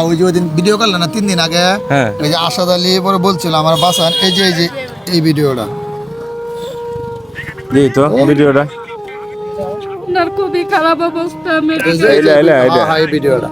ওই যে ওই দিন ভিডিও করলেন না তিন দিন আগে হ্যাঁ। ওই যে আসাদ আলী পরে বলছিল আমার বাসান এই যে এই যে এই ভিডিওটা দিই তো ভিডিওটা ওনার খুবই খারাপ অবস্থা আমি এই যে এই যে এলা, এলা, হ্যাঁ, এই ভিডিওটা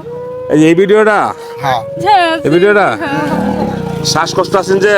এই যে এই ভিডিওটা হ্যাঁ। হ্যাঁ, এই ভিডিওটা শ্বাসকষ্ট আছেন যে?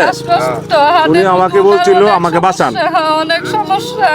উনি আমাকে বলছিল, আমাকে বাঁচান। হ্যাঁ, অনেক সমস্যা।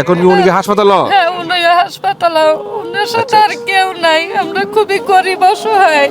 এখন কি উনি কি হাসপাতাল হ্যাঁ উনি হাসপাতাল উনার সাথে আচ্ছা, আর কেউ নাই। আমরা খুবই গরিব অসহায়।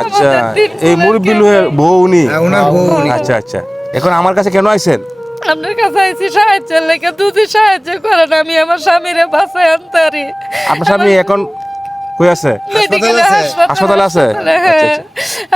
আচ্ছা এই মুরব্বী কেউ লোহের বউ উনি? হ্যাঁ, ওনার বউ উনি। আচ্ছা আচ্ছা। এখন আমার কাছে কেন আইছেন? আপনার কাছে আইছি সাহায্যের লেগে। যদি সাহায্য করেন আমি আমার স্বামীরে বাসায় আনতে পারি। আপনার স্বামী এখন কই আছে? হাসপাতালে আছে? হ্যাঁ।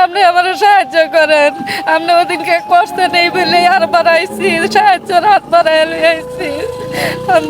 আপনি আমার সাহায্য করেন। আপনি ওদিনকে কষ্ট নেই বলে আর বাড়াইছি। সাহায্যের হাত বাড়াই আইছি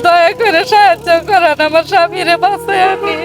দয়া করে সাহায্য করেন আমার স্বামীরে বাসায় আমি।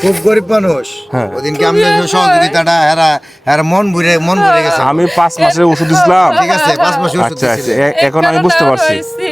খুব গরিব মানুষ। হ্যাঁ। ওদিনকে আমাদের যে সহযোগিতাটা এরা এরা মন ভরে মন ভরে গেছে। আমি পাঁচ মাসের ওষুধ দিছিলাম। ঠিক আছে পাঁচ মাসে ওষুধ আচ্ছা আচ্ছা। এখন আমি বুঝতে পারছি। আইছি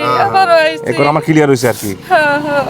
এখন আমার ক্লিয়ার হয়েছে আর কি। হ্যাঁ হ্যাঁ।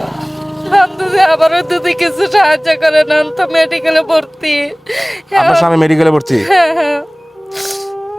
যদি কিছু সাহায্য করেন আমি তো মেডিকেলে ভর্তি। আপনার স্বামী মেডিকেলে ভর্তি? হ্যাঁ হ্যাঁ।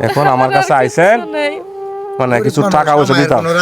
এখন আমার কাছে আইছেন নাই। মানে কিছু টাকা পয়সা দিতাম। কোনো কোনো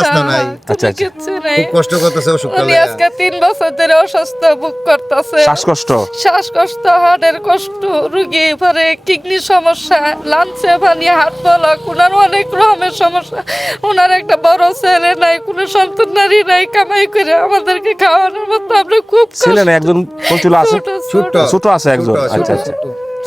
আচ্ছা, আচ্ছা। নাই খুব কষ্ট করতেছে ওষুধ উনি আজকে তিন বছর ধরে অসুস্থ বুক করতেছে। শ্বাসকষ্ট? শ্বাসকষ্ট হার্টের কষ্ট রুগী পরে কিডনির সমস্যা লাঞ্চে পানি হাত বলক ওনার অনেক রকমের সমস্যা। ওনার একটা বড় ছেলে নাই কোনো সন্তান নারী নাই কামাই করে আমাদেরকে খাওয়ানোর মতো আমরা খুব কষ্ট- ছিলেন একজন বলছিল আছে? ছোট, ছোট। আছে একজন? আচ্ছা আচ্ছা।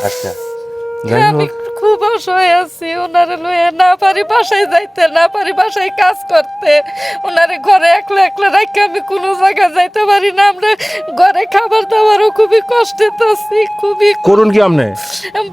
আচ্ছা। যাই হোক। খুব অসহায় আছি। ওনারে লইয়া না পারি বাসায় যাইতে না পারি বাসায় কাজ করতে। ওনারে ঘরে একলা একলা রাখে আমি কোনো জায়গায় যাইতে পারি না। আমরা ঘরে খাবার দাবারও খুবই কষ্টে আছি খুবই করুন কি আপনি?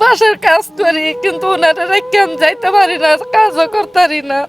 বাসার কাজ করি কিন্তু ওনারে রেখে আমি যাইতে পারি না কাজও করতে পারি না।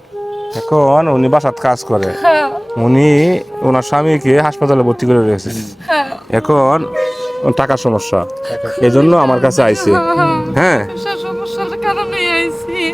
এখন উনি বাসাত কাজ করে। হ্যাঁ। উনি ওনার স্বামীকে হাসপাতালে ভর্তি করে রেখেছে। হ্যাঁ। এখন টাকার সমস্যা। এই জন্য আমার কাছে আইছে। হ্যাঁ।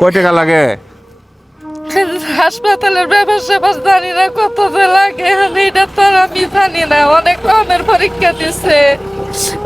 কয় টাকা লাগে? হাসপাতালের ব্যবসা বাস জানি না কত যে লাগে। এটা তো আমি জানি না। অনেক রকমের পরীক্ষা দিছে।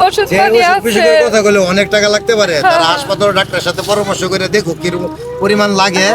ওষুধ পানি আছে। কথা বলে অনেক টাকা লাগতে পারে। তারা হাসপাতাল ডাক্তারের সাথে পরামর্শ করে দেখো কীরকম পরিমাণ লাগে।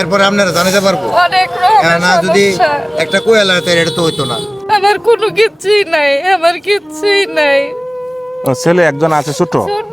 এরপরে আপনারা জানাতে পারব। অনেক না যদি একটা কোয়েলা এটা তো হইতো না। আমার কোনো কিছুই নাই। আমার কিছুই নাই। ছেলে একজন আছে ছোট? ছোট।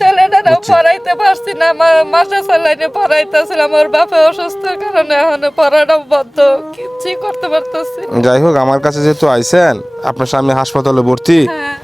ছেলেটা পড়াইতে পারছি না মা- মাসে চালাইনে পড়াইতেছিলাম আমার বাপে অসুস্থর কারণে এখন পড়াটা বন্ধ কিছুই করতে পারতেছি যাই হোক আমার কাছে যেহেতু আইছেন আপনার স্বামী হাসপাতালে ভর্তি হ্যাঁ।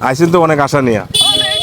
আইছেন তো অনেক আশা নিয়ে।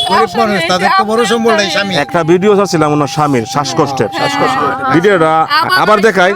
গরিব মানুষ তাদের তো বড় সম্বল নাই স্বামী। একটা ভিডিও চাচ্ছিলাম ওনার স্বামীর শ্বাসকষ্টের। ভিডিওটা আবার দেখাই।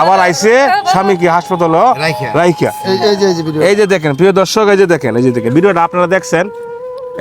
আবার আইছে স্বামীকে হাসপাতাল? রাইখা। এই এই যে এই যে ভিডিও এই যে দেখেন প্রিয় দর্শক এই যে দেখেন এই যে দেখেন ভিডিওটা আপনারা দেখছেন?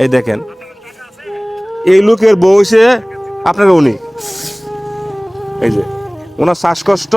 এই দেখেন। এই লোকের বউ হইছে আপনার উনি। এই যে ওনার শ্বাসকষ্ট।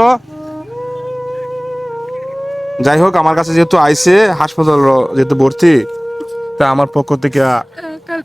যাই হোক আমার কাছে যেহেতু আইছে হাসপাতাল যেহেতু ভর্তি তা আমার পক্ষ থেকে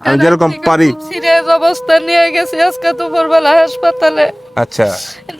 আমি যেরকম পারি। সিরিয়াস অবস্থা নিয়ে গেছি আজকে দুপুরবেলা হাসপাতালে। আচ্ছা।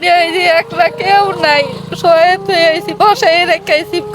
নিয়ে যে একলা কেউ নাই শোয়ে আইছি বসাই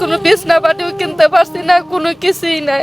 কোনো বিছনা পাটিও কিনতে পারছি না কোনো কিছুই নাই।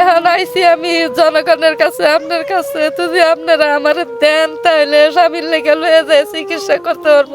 এখন আইছি আমি জনগণের কাছে আপনার কাছে যদি আপনারা আমার দেন তাহলে স্বামীর লেগে লয়ে যায় চিকিৎসা করতে পারব।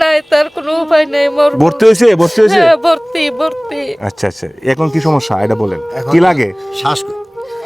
নাই তার কোনো উপায় নেই মোর ভর্তি হয়েছে? ভর্তি হয়েছে? হ্যাঁ ভর্তি ভর্তি। আচ্ছা আচ্ছা। এখন কি সমস্যা? এটা বলেন। কি লাগে? শ্বাস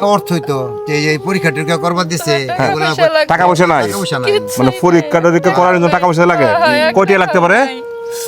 অর্থই তো যে এই পরীক্ষা টরীক্ষা করবার দিছে এগুলা পয়সা টাকা পয়সা নাই। টাকা পয়সা নাই। মানে পরীক্ষা টরীক্ষা করার জন্য টাকা পয়সা লাগে। হ্যাঁ, কয়টি লাগতে পারে?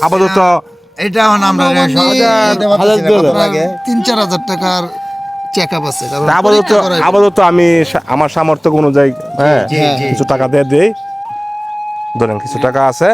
আপাতত এটা এখন আমরা তিন চার হাজার টাকার চেক আপ আছে কারণ আপাতত আপাতত আমি আমার সামর্থ্য অনুযায়ী হ্যাঁ। কিছু টাকা দিয়ে দেই। ধরেন কিছু টাকা আছে।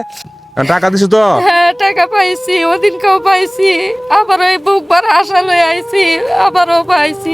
টাকা দিছো তো? হ্যাঁ টাকা পাইছি ওদিনকেও পাইছি। আবার ওই বুকবার আশা লই আইছি আবারও পাইছি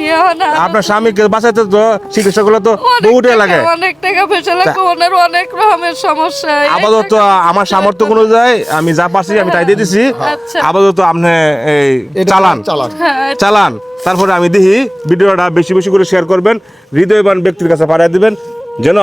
আপনার স্বামীকে বাঁচাইতে তো চিকিৎসা গুলো তো বহুটাই লাগে। অনেক টাকা পয়সা লাগে ওনার অনেক রকমের সমস্যা। আপাতত টাকা- আমার সামর্থ্য অনুযায়ী আমি যা পারছি আমি তাই দিয়ে দিছি। আচ্ছা। আপাতত আপনি এই চালান। চালান। হ্যাঁ, চালান। তারপরে আমি দেখি ভিডিওটা বেশি বেশি করে শেয়ার করবেন হৃদয়বান ব্যক্তির কাছে পাঠিয়ে দিবেন যেন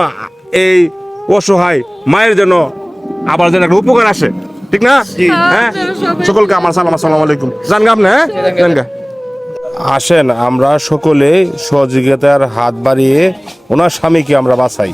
এই অসহায় মায়ের যেন আবার যেন একটা উপকার আসে। ঠিক না? হ্যাঁ? সকলকে আমার সালাম আসসালামু আলাইকুম। জান গাম না হ্যাঁ জানগা। আসেন আমরা সকলে সহযোগিতার হাত বাড়িয়ে ওনার স্বামীকে আমরা বাঁচাই।